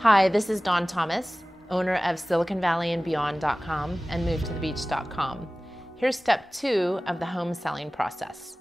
Hi, this is Dawn Thomas, owner of SiliconValleyandBeyond.com and MoveToTheBeach.com. Here's step two of the home selling process.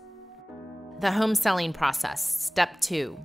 The home selling process, step two.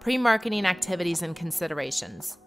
Pre-marketing activities and considerations.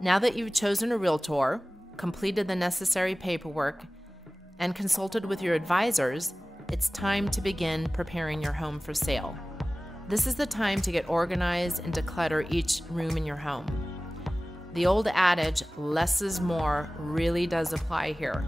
Now that you've chosen a realtor, completed the necessary paperwork, and consulted with your advisors, it's time to begin preparing your home for sale. This is the time to get organized and declutter each room in your home. The old adage, less is more, really does apply here.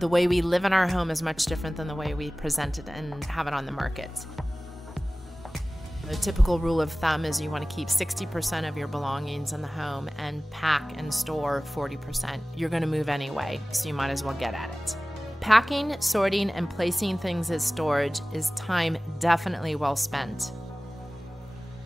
The way we live in our home is much different than the way we present it and have it on the market. A typical rule of thumb is you want to keep 60% of your belongings in the home and pack and store 40%. You're going to move anyway, so you might as well get at it. Packing, sorting, and placing things as storage is time definitely well spent.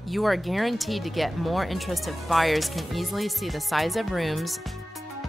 You are guaranteed to get more interest if buyers can easily see the size of rooms,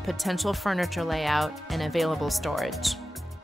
potential furniture layout, and available storage.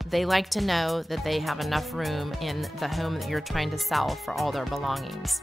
They like to know that they have enough room in the home that you're trying to sell for all their belongings.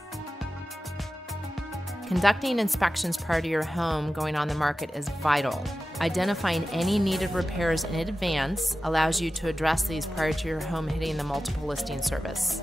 Conducting inspections prior to your home going on the market is vital. Identifying any needed repairs in advance allows you to address these prior to your home hitting the multiple listing service.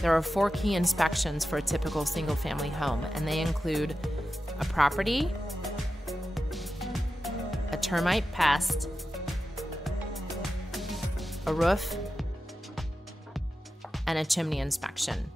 There are four key inspections for a typical single family home, and they include a property, a termite pest, a roof, and a chimney inspection.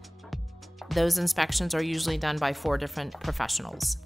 Those inspections are usually done by four different professionals.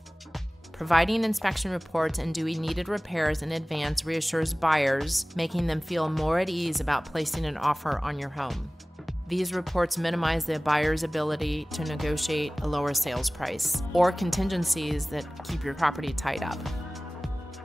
Providing inspection reports and doing needed repairs in advance reassures buyers, making them feel more at ease about placing an offer on your home. These reports minimize the buyer's ability to negotiate a lower sales price or contingencies that keep your property tied up.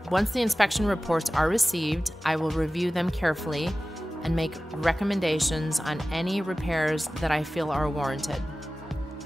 Once the inspection reports are received, I will review them carefully and make recommendations on any repairs that I feel are warranted.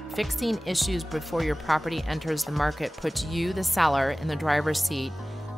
Fixing issues before your property enters the market puts you, the seller, in the driver's seat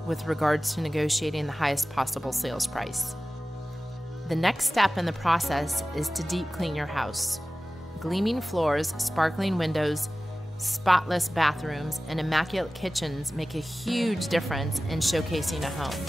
with regards to negotiating the highest possible sales price. The next step in the process is to deep clean your house. Gleaming floors, sparkling windows, spotless bathrooms, and immaculate kitchens make a huge difference in showcasing a home.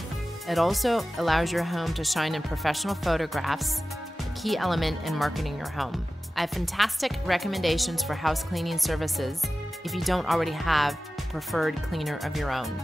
It also allows your home to shine in professional photographs, a key element in marketing your home. I have fantastic recommendations for house cleaning services if you don't already have a preferred cleaner of your own.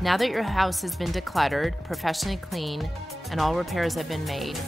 Now that your house has been decluttered, professionally cleaned, and all repairs have been made,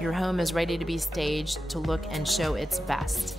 your home is ready to be staged to look and show its best.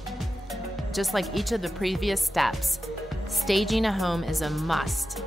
Just like each of the previous steps, staging a home is a must.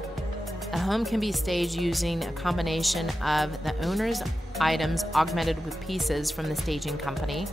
A home can be staged using a combination of the owner's items augmented with pieces from the staging company,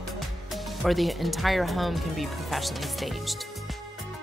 or the entire home can be professionally staged.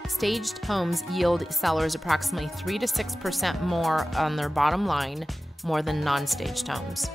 Staged homes yield sellers approximately 3 to 6% more on their bottom line more than non staged homes.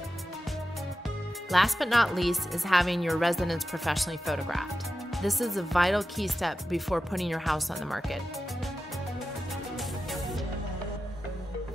Last but not least is having your residence professionally photographed. This is a vital key step before putting your house on the market.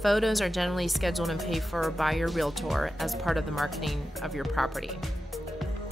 Photos are generally scheduled and paid for by your realtor as part of the marketing of your property.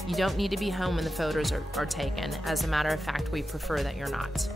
You don't need to be home when the photos are, are taken. As a matter of fact, we prefer that you're not.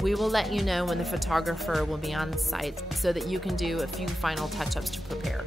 We will let you know when the photographer will be on site so that you can do a few final touch ups to prepare.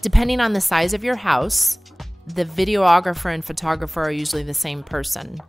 Depending on the size of your house, the videographer and photographer are usually the same person.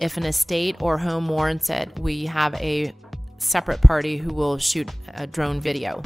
If an estate or home warrants it, we have a separate party who will shoot a drone video.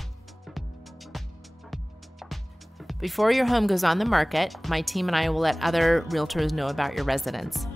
Before your home goes on the market, my team and I will let other realtors know about your residence.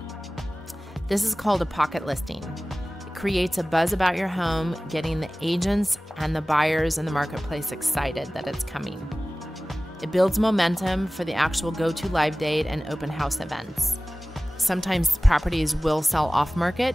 This is called a pocket listing. Creates a buzz about your home, getting the agents and the buyers in the marketplace excited that it's coming. It builds momentum for the actual go to live date and open house events. Sometimes properties will sell off market,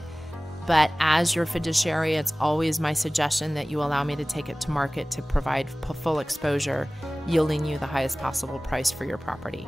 but as your fiduciary, it's always my suggestion that you allow me to take it to market to provide full exposure yielding you the highest possible price for your property.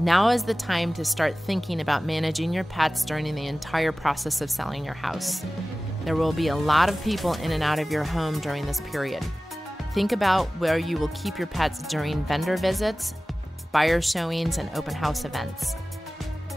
Now is the time to start thinking about managing your pets during the entire process of selling your house. There will be a lot of people in and out of your home during this period. Think about where you will keep your pets during vendor visits, buyer showings, and open house events.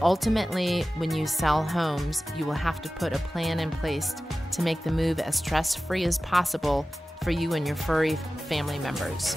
Ultimately, when you sell homes, you will have to put a plan in place to make the move as stress free as possible for you and your furry family members.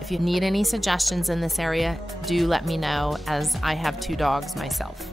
If you need any suggestions in this area, do let me know as I have two dogs myself.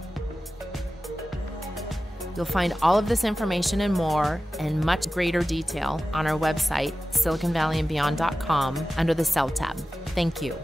You'll find all of this information and more in much greater detail on our website, siliconvalleyandbeyond.com, under the Sell tab. Thank you.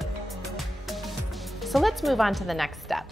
So let's move on to the next step.